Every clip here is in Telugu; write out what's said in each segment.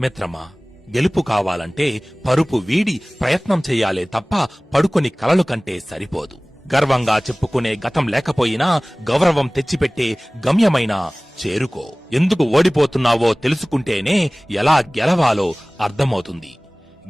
మిత్రమా గెలుపు కావాలంటే పరుపు వీడి ప్రయత్నం చెయ్యాలే తప్ప పడుకొని కలలు కంటే సరిపోదు. గర్వంగా చెప్పుకునే గతం లేకపోయినా గౌరవం తెచ్చిపెట్టే గమ్యమైనా చేరుకో. ఎందుకు ఓడిపోతున్నావో తెలుసుకుంటేనే ఎలా గెలవాలో అర్థమవుతుంది.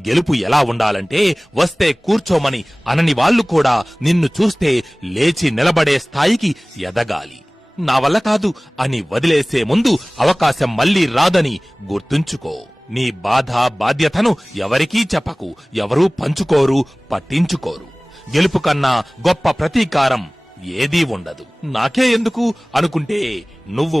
గెలుపు ఎలా ఉండాలంటే వస్తే కూర్చోమని అనని వాళ్ళు కూడా నిన్ను చూస్తే లేచి నిలబడే స్థాయికి ఎదగాలి. నా వల్ల కాదు అని వదిలేసే ముందు అవకాశం మళ్ళీ రాదని గుర్తుంచుకో. నీ బాధ బాధ్యతను ఎవరికీ చెప్పకు. ఎవరూ పంచుకోరు పట్టించుకోరు. గెలుపు కన్నా గొప్ప ప్రతీకారం ఏదీ ఉండదు. నాకే ఎందుకు? అనుకుంటే నువ్వు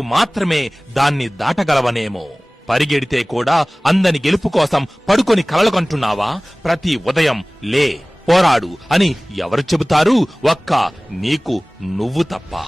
మాత్రమే దాన్ని దాటగలవనేమో. పరిగెడితే కూడా అందని గెలుపు కోసం పడుకొని కలలుకంటున్నావా? ప్రతి ఉదయం లే పోరాడు అని ఎవరు చెబుతారు? ఒక్క నీకు నువ్వు తప్ప.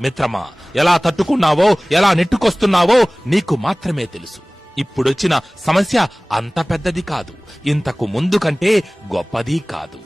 మిత్రమా ఎలా తట్టుకున్నావో ఎలా నెట్టుకొస్తున్నావో నీకు మాత్రమే తెలుసు. ఇప్పుడొచ్చిన సమస్య అంత పెద్దది కాదు. ఇంతకు ముందు కంటే గొప్పది కాదు.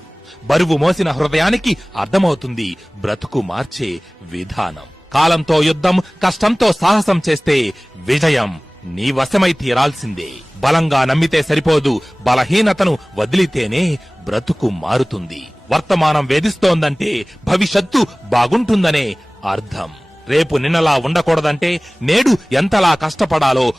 బరువు మోసిన హృదయానికి అర్థమవుతుంది బ్రతుకు మార్చే విధానం. కాలంతో యుద్ధం కష్టంతో సాహసం చేస్తే విజయం నీ వశమై తీరాల్సిందే. బలంగా నమ్మితే సరిపోదు బలహీనతను వదిలితేనే బ్రతుకు మారుతుంది. వర్తమానం వేధిస్తోందంటే భవిష్యత్తు బాగుంటుందనే అర్థం. రేపు నిన్నలా ఉండకూడదంటే నేడు ఎంతలా కష్టపడాలో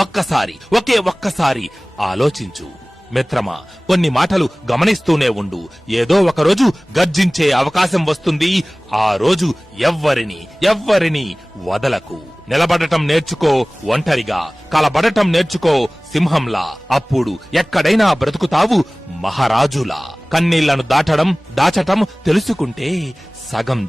ఒక్కసారి ఒకే ఒక్కసారి ఆలోచించు. మిత్రమా కొన్ని మాటలు గమనిస్తూనే ఉండు. ఏదో ఒకరోజు గర్జించే అవకాశం వస్తుంది. ఆ రోజు ఎవ్వరిని ఎవ్వరిని వదలకు. నిలబడటం నేర్చుకో ఒంటరిగా. కలబడటం నేర్చుకో సింహంలా. అప్పుడు ఎక్కడైనా బ్రతుకుతావు మహారాజులా. కన్నీళ్ళను దాటడం దాచటం తెలుసుకుంటే సగం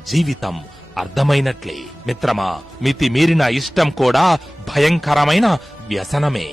జీవితం అర్థమైనట్లే మిత్రమా మితిమీరిన ఇష్టం కూడా భయంకరమైన వ్యసనమే.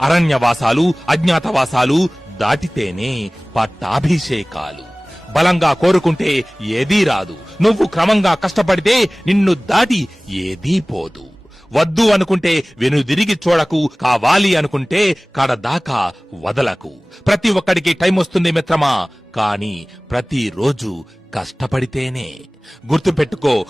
అరణ్యవాసాలు అజ్ఞాతవాసాలు దాటితేనే పట్టాభిషేకాలు. బలంగా కోరుకుంటే ఏదీ రాదు. నువ్వు క్రమంగా కష్టపడితే నిన్ను దాటి ఏదీ పోదు. వద్దు అనుకుంటే వెనుదిరిగి చూడకు కావాలి అనుకుంటే కడదాకా వదలకు. ప్రతి ఒక్కడికి టైం వస్తుంది మిత్రమా కాని ప్రతిరోజు కష్టపడితేనే. గుర్తుపెట్టుకో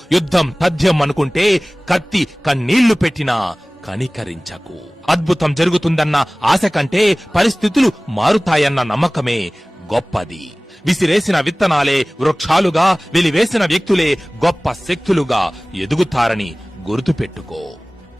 యుద్ధం తథ్యం అనుకుంటే కత్తి కన్నీళ్ళు పెట్టినా కనికరించకు. అద్భుతం జరుగుతుందన్న ఆశ కంటే పరిస్థితులు మారుతాయన్న నమ్మకమే గొప్పది. విసిరేసిన విత్తనాలే వృక్షాలుగా వెలివేసిన వ్యక్తులే గొప్ప శక్తులుగా ఎదుగుతారని గుర్తుపెట్టుకో.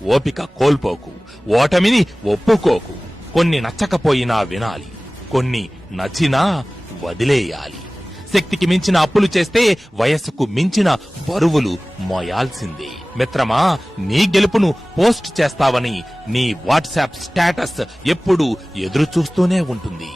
ఓపిక కోల్పోకు ఓటమిని ఒప్పుకోకు. కొన్ని నచ్చకపోయినా వినాలి కొన్ని నచ్చినా వదిలేయాలి. శక్తికి మించిన అప్పులు చేస్తే వయస్సుకు మించిన బరువులు మోయాల్సిందే. మిత్రమా నీ గెలుపును పోస్ట్ చేస్తావని నీ వాట్సాప్ స్టేటస్ ఎప్పుడు ఎదురు చూస్తూనే ఉంటుంది.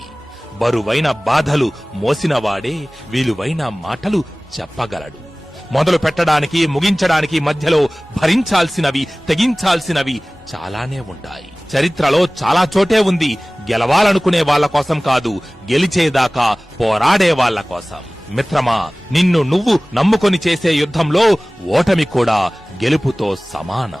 బరువైన బాధలు మోసినవాడే విలువైన మాటలు చెప్పగలడు. మొదలు పెట్టడానికి ముగించడానికి మధ్యలో భరించాల్సినవి తెగించాల్సినవి చాలానే ఉంటాయి. చరిత్రలో చాలా చోటే ఉంది. గెలవాలనుకునే వాళ్ళ కోసం కాదు గెలిచేదాకా పోరాడే వాళ్ళ కోసం. మిత్రమా నిన్ను నువ్వు నమ్ముకొని చేసే యుద్ధంలో ఓటమి కూడా గెలుపుతో సమానం.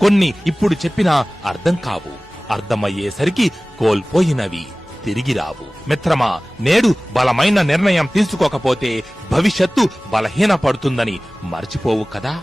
కొన్ని ఇప్పుడు చెప్పినా అర్థం కావు. అర్థమయ్యేసరికి కోల్పోయినవి. తిరిగి రావు. మిత్రమా నేడు బలమైన నిర్ణయం తీసుకోకపోతే భవిష్యత్తు బలహీన పడుతుందని మర్చిపోవు కదా.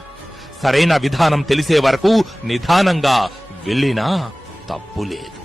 సరైన విధానం తెలిసే వరకు నిదానంగా వెళ్ళినా తప్పు లేదు.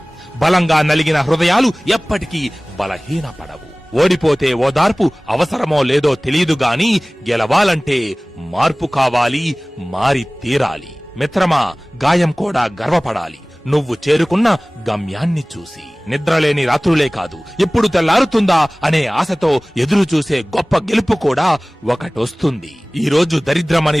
బలంగా నలిగిన హృదయాలు ఎప్పటికీ బలహీనపడవు. ఓడిపోతే ఓదార్పు అవసరమో లేదో తెలియదు గాని గెలవాలంటే మార్పు కావాలి మారి తీరాలి. మిత్రమా గాయం కూడా గర్వపడాలి. నువ్వు చేరుకున్న గమ్యాన్ని చూసి. నిద్రలేని రాత్రులే కాదు. ఎప్పుడు తెల్లారుతుందా అనే ఆశతో ఎదురు చూసే గొప్ప గెలుపు కూడా ఒకటొస్తుంది. ఈ రోజు దరిద్రమని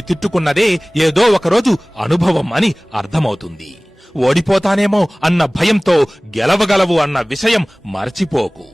తిట్టుకున్నదే ఏదో ఒకరోజు అనుభవం అని అర్థమవుతుంది. ఓడిపోతానేమో అన్న భయంతో గెలవగలవు అన్న విషయం మర్చిపోకు.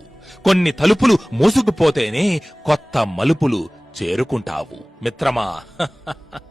కొన్ని తలుపులు మూసుకుపోతేనే కొత్త మలుపులు చేరుకుంటావు. మిత్రమా?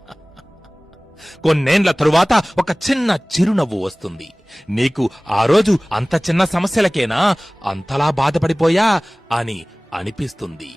కొన్నేండ్ల తరువాత ఒక చిన్న చిరునవ్వు వస్తుంది. నీకు ఆ రోజు అంత చిన్న సమస్యలకేనా? అంతలా బాధపడిపోయా? అని అనిపిస్తుంది.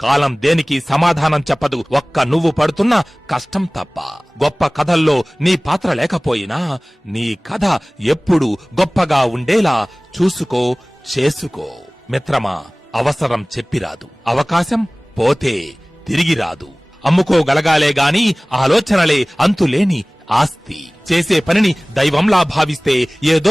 కాలం దేనికి సమాధానం చెప్పదు. ఒక్క నువ్వు పడుతున్న కష్టం తప్ప. గొప్ప కథల్లో నీ పాత్ర లేకపోయినా నీ కథ ఎప్పుడు గొప్పగా ఉండేలా చూసుకో చేసుకో. మిత్రమా అవసరం చెప్పిరాదు. అవకాశం పోతే తిరిగి రాదు అమ్ముకోగలగాలే గాని ఆలోచనలే అంతులేని ఆస్తి. చేసే పనిని దైవంలా భావిస్తే ఏదో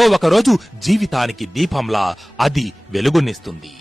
ఒకరోజు జీవితానికి దీపంలా అది వెలుగునిస్తుంది.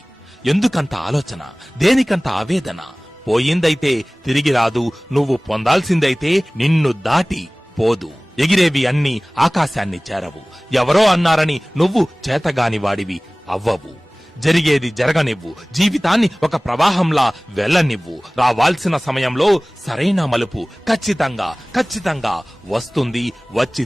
ఎందుకంత ఆలోచన? దేనికంత ఆవేదన? పోయిందైతే తిరిగి రాదు. నువ్వు పొందాల్సిందైతే నిన్ను దాటి పోదు. ఎగిరేవి అన్ని ఆకాశాన్ని చేరవు. ఎవరో అన్నారని నువ్వు చేతగాని వాడివి అవ్వవు. జరిగేది జరగనివ్వు. జీవితాన్ని ఒక ప్రవాహంలా వెళ్ళనివ్వు. రావాల్సిన సమయంలో సరైన మలుపు ఖచ్చితంగా ఖచ్చితంగా వస్తుంది వచ్చి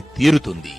తీరుతుంది.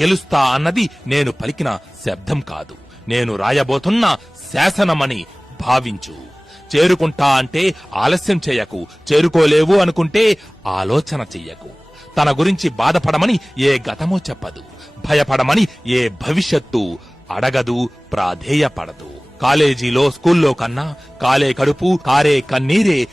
గెలుస్తా అన్నది నేను పలికిన శబ్దం కాదు. నేను రాయబోతున్న శాసనమని భావించు. చేరుకుంటా అంటే ఆలస్యం చేయకు. చేరుకోలేవు అనుకుంటే ఆలోచన చెయ్యకు. తన గురించి బాధపడమని ఏ గతమో చెప్పదు. భయపడమని ఏ భవిష్యత్తు అడగదు ప్రాధేయపడదు. కాలేజీలో స్కూల్లో కన్నా కాలే కడుపు కారే కన్నీరే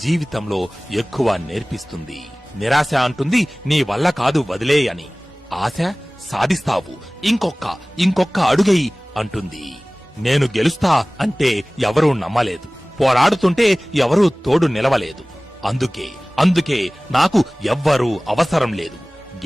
జీవితంలో ఎక్కువ నేర్పిస్తుంది. నిరాశ అంటుంది నీ వల్ల కాదు వదిలే అని. ఆశ? సాధిస్తావు. ఇంకొక్క ఇంకొక్క అడుగై అంటుంది. నేను గెలుస్తా అంటే ఎవరూ నమ్మలేదు. పోరాడుతుంటే ఎవరూ తోడు నిలవలేదు. అందుకే అందుకే నాకు ఎవ్వరూ అవసరం లేదు.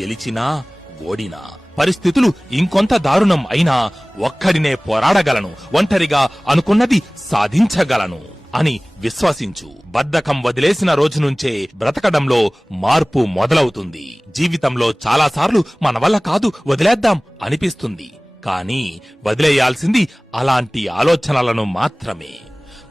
గెలిచినా ఓడినా. పరిస్థితులు ఇంకొంత దారుణం అయినా ఒక్కడినే పోరాడగలను ఒంటరిగా అనుకున్నది సాధించగలను అని విశ్వసించు. బద్ధకం వదిలేసిన రోజు నుంచే బ్రతకడంలో మార్పు మొదలవుతుంది. జీవితంలో చాలాసార్లు మన వల్ల కాదు వదిలేద్దాం అనిపిస్తుంది. కానీ వదిలేయాల్సింది అలాంటి ఆలోచనలను మాత్రమే.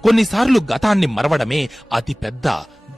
కొన్నిసార్లు గతాన్ని మరవడమే అతి పెద్ద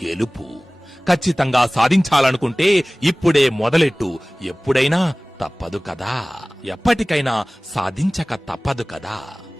గెలుపు. ఖచ్చితంగా సాధించాలనుకుంటే ఇప్పుడే మొదలెట్టు. ఎప్పుడైనా తప్పదు కదా. ఎప్పటికైనా సాధించక తప్పదు కదా.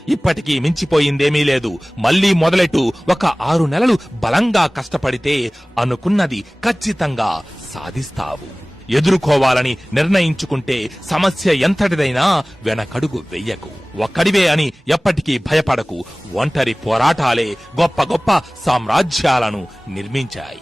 ఇప్పటికీ మించిపోయిందేమీ లేదు. మళ్ళీ మొదలెట్టు. ఒక ఆరు నెలలు బలంగా కష్టపడితే అనుకున్నది ఖచ్చితంగా సాధిస్తావు. ఎదుర్కోవాలని నిర్ణయించుకుంటే సమస్య ఎంతటిదైనా వెనకడుగు వెయ్యకు ఒక్కడివే అని ఎప్పటికీ భయపడకు. ఒంటరి పోరాటాలే గొప్ప గొప్ప సామ్రాజ్యాలను నిర్మించాయి.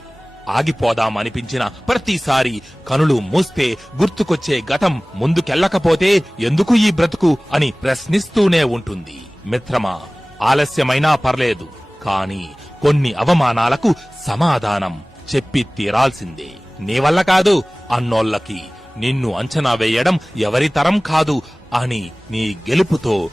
ఆగిపోదాం అనిపించిన ప్రతిసారి కనులు మూస్తే గుర్తుకొచ్చే గతం ముందుకెళ్ళకపోతే ఎందుకు ఈ బ్రతుకు అని ప్రశ్నిస్తూనే ఉంటుంది. మిత్రమా ఆలస్యమైనా పర్లేదు కాని కొన్ని అవమానాలకు సమాధానం చెప్పి తీరాల్సిందే. నీ వల్ల కాదు అన్నోళ్ళకి నిన్ను అంచనా వేయడం ఎవరి తరం కాదు అని నీ గెలుపుతో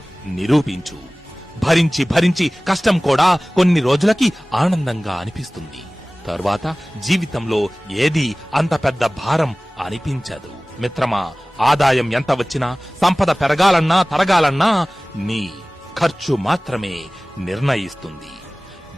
నిరూపించు. భరించి భరించి కష్టం కూడా కొన్ని రోజులకి ఆనందంగా అనిపిస్తుంది. తర్వాత జీవితంలో ఏది అంత పెద్ద భారం అనిపించదు. మిత్రమా ఆదాయం ఎంత వచ్చినా సంపద పెరగాలన్నా తరగాలన్నా నీ ఖర్చు మాత్రమే నిర్ణయిస్తుంది.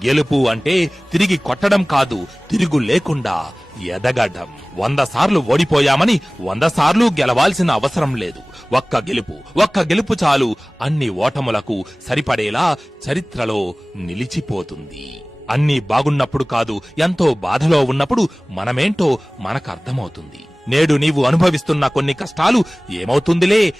గెలుపు అంటే తిరిగి కొట్టడం కాదు తిరుగు లేకుండా ఎదగడం. వంద సార్లు ఓడిపోయామని వంద సార్లు గెలవాల్సిన అవసరం లేదు. ఒక్క గెలుపు ఒక్క గెలుపు చాలు అన్ని ఓటములకు సరిపడేలా చరిత్రలో నిలిచిపోతుంది. అన్నీ బాగున్నప్పుడు కాదు ఎంతో బాధలో ఉన్నప్పుడు మనమేంటో మనకర్థమవుతుంది. నేడు నీవు అనుభవిస్తున్న కొన్ని కష్టాలు ఏమవుతుందిలే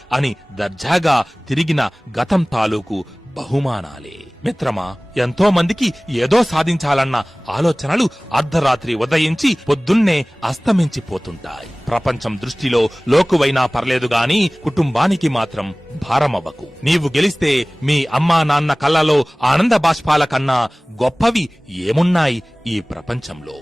అని దర్జాగా తిరిగిన గతం తాలూకు బహుమానాలే. మిత్రమా ఎంతో మందికి ఏదో సాధించాలన్న ఆలోచనలు అర్ధరాత్రి ఉదయించి పొద్దున్నే అస్తమించిపోతుంటాయి. ప్రపంచం దృష్టిలో లోకువైనా పర్లేదు గాని కుటుంబానికి మాత్రం భారమవ్వకు. నీవు గెలిస్తే మీ అమ్మా నాన్న కళ్ళలో ఆనంద బాష్పాల కన్నా గొప్పవి ఏమున్నాయి ఈ ప్రపంచంలో?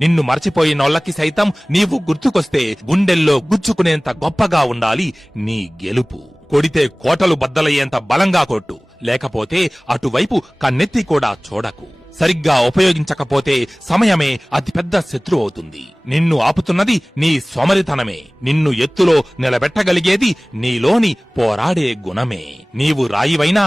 నిన్ను మర్చిపోయినోళ్ళకి సైతం నీవు గుర్తుకొస్తే గుండెల్లో గుచ్చుకునేంత గొప్పగా ఉండాలి నీ గెలుపు. కొడితే కోటలు బద్దలయ్యేంత బలంగా కొట్టు. లేకపోతే అటువైపు కన్నెత్తి కూడా చూడకు. సరిగ్గా ఉపయోగించకపోతే సమయమే అతిపెద్ద శత్రువు అవుతుంది. నిన్ను ఆపుతున్నది నీ సోమరితనమే. నిన్ను ఎత్తులో నిలబెట్టగలిగేది నీలోని పోరాడే గుణమే. నీవు రాయివైనా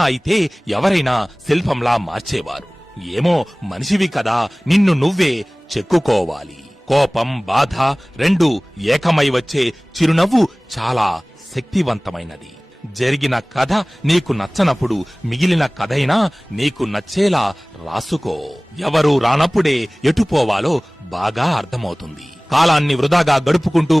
అయితే ఎవరైనా శిల్పంలా మార్చేవారు. ఏమో మనిషివి కదా నిన్ను నువ్వే చెక్కుకోవాలి. కోపం బాధ రెండు ఏకమై వచ్చే చిరునవ్వు చాలా శక్తివంతమైనది. జరిగిన కథ నీకు నచ్చనప్పుడు మిగిలిన కథైనా నీకు నచ్చేలా రాసుకో. ఎవరూ రానప్పుడే ఎటుపోవాలో బాగా అర్థమవుతుంది. కాలాన్ని వృధాగా గడుపుకుంటూ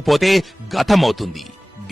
పోతే గతమవుతుంది.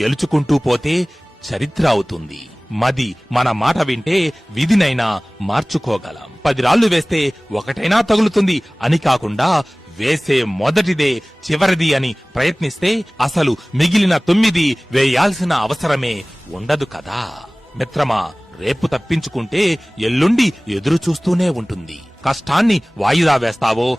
గెలుచుకుంటూ పోతే చరిత్ర అవుతుంది. మది మన మాట వింటే విధినైనా మార్చుకోగలం. పది రాళ్ళు వేస్తే ఒకటైనా తగులుతుంది అని కాకుండా వేసే మొదటిదే చివరిది అని ప్రయత్నిస్తే అసలు మిగిలిన తొమ్మిది వేయాల్సిన అవసరమే ఉండదు కదా. మిత్రమా రేపు తప్పించుకుంటే ఎల్లుండి ఎదురు చూస్తూనే ఉంటుంది. కష్టాన్ని వాయిదా వేస్తావో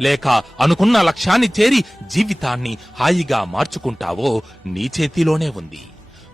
లేక అనుకున్న లక్ష్యాన్ని చేరి జీవితాన్ని హాయిగా మార్చుకుంటావో నీ చేతిలోనే ఉంది.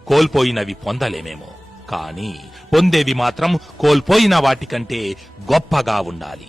కోల్పోయినవి పొందలేమేమో. కానీ పొందేవి మాత్రం కోల్పోయిన వాటికంటే గొప్పగా ఉండాలి.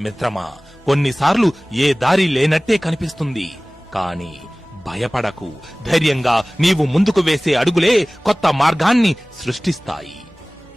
మిత్రమా కొన్నిసార్లు ఏ దారి లేనట్టే కనిపిస్తుంది. కాని భయపడకు. ధైర్యంగా నీవు ముందుకు వేసే అడుగులే కొత్త మార్గాన్ని సృష్టిస్తాయి.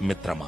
మిత్రమా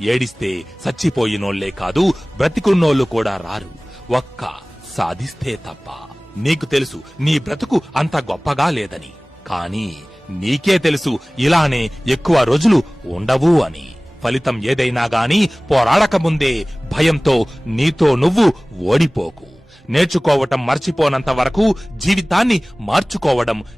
ఏడిస్తే చచ్చిపోయినోళ్ళే కాదు బ్రతికున్నోళ్ళు కూడా రారు. ఒక్క సాధిస్తే తప్ప. నీకు తెలుసు నీ బ్రతుకు అంత గొప్పగా లేదని. కాని నీకే తెలుసు ఇలానే ఎక్కువ రోజులు ఉండవు అని. ఫలితం ఏదైనా గాని పోరాడకముందే భయంతో నీతో నువ్వు ఓడిపోకు. నేర్చుకోవటం మర్చిపోనంత వరకు జీవితాన్ని మార్చుకోవడం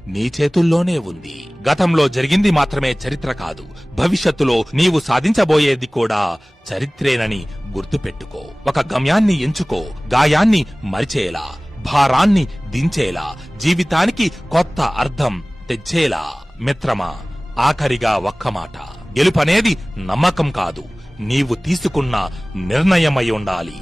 నీ చేతుల్లోనే ఉంది. గతంలో జరిగింది మాత్రమే చరిత్ర కాదు. భవిష్యత్తులో నీవు సాధించబోయేది కూడా చరిత్రేనని గుర్తుపెట్టుకో. ఒక గమ్యాన్ని ఎంచుకో. గాయాన్ని మరిచేలా. భారాన్ని దించేలా. జీవితానికి కొత్త అర్థం తెచ్చేలా. మిత్రమా ఆఖరిగా ఒక్క మాట. గెలుపనేది నమ్మకం కాదు. నీవు తీసుకున్న నిర్ణయమై ఉండాలి.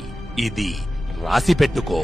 ఇది రాసి పెట్టుకో.